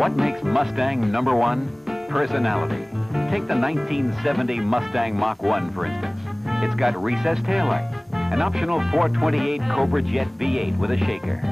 What makes Mustang number one? Personality. Take the 1970 Mustang Mach 1, for instance. It's got recessed taillights, an optional 428 Cobra Jet V8 with a shaker,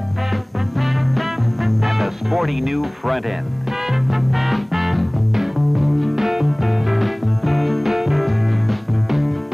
and a sporty new front end.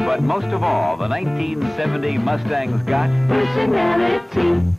But most of all, the 1970 Mustang's got Personality.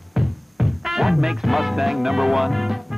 What makes Mustang number one?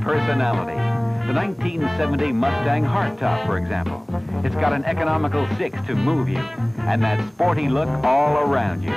Personality. The 1970 Mustang Hardtop, for example. It's got an economical six to move you, and that sporty look all around you.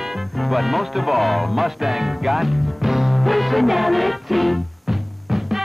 But most of all, Mustang's got, Personality.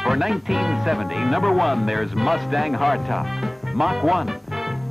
for 1970, number one, there's Mustang Hardtop, Mach 1,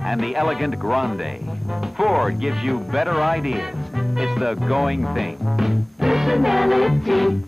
and the elegant Grande. Ford gives you better ideas. It's the going thing. Personality.